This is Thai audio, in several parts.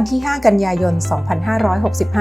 วันที่ 5 กันยายน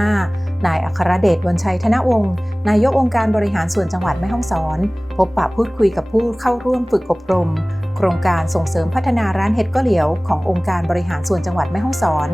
2565 นายอัครเดชวันชัยธนวงศ์นายกองค์การบริหารส่วนจังหวัดแม่ฮ่องสอน พบปะพูดคุยกับผู้เข้าร่วมฝึกอบรม โครงการส่งเสริมพัฒนาร้านเห็ดก็เหลียวขององค์การบริหารส่วนจังหวัดแม่ฮ่องสอน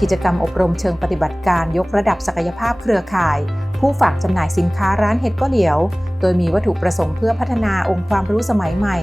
กิจกรรมอบรมเชิงปฏิบัติการยกระดับศักยภาพเครือข่าย ผู้ฝากจำหน่ายสินค้าร้านเห็ดก็เหลียว โดยมีวัตถุประสงค์เพื่อพัฒนาองค์ความรู้สมัยใหม่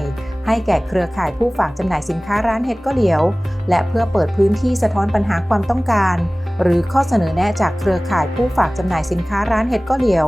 ให้แก่เครือข่ายผู้ฝากจำหน่ายสินค้าร้านเห็ดก็เหลียว และเพื่อเปิดพื้นที่สะท้อนปัญหาความต้องการ หรือข้อเสนอแนะจากเครือข่ายผู้ฝากจำหน่ายสินค้าร้านเห็ดก็เหลียว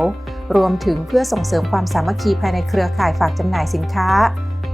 รวมถึงเพื่อส่งเสริมความสามัคคีภายในเครือข่ายฝากจำหน่ายสินค้า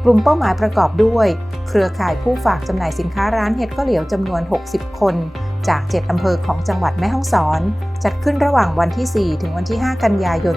กลุ่มเป้าหมายประกอบด้วย เครือข่ายผู้ฝากจำหน่ายสินค้าร้านเห็ดก็เหลียวจำนวน 60 คน จาก 7 อำเภอของจังหวัดแม่ฮ่องสอน จัดขึ้นระหว่างวันที่ 4 ถึงวันที่ 5 กันยายน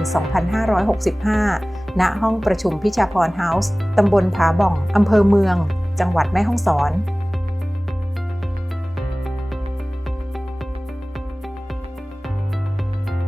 2565 ณ ห้องประชุมพิชาพรเฮาส์ ตำบลผาบ่อง อำเภอเมือง จังหวัดแม่ฮ่องสอน